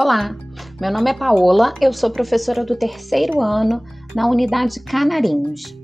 Olá, meu nome é Paola, eu sou professora do terceiro ano na unidade Canarinhos.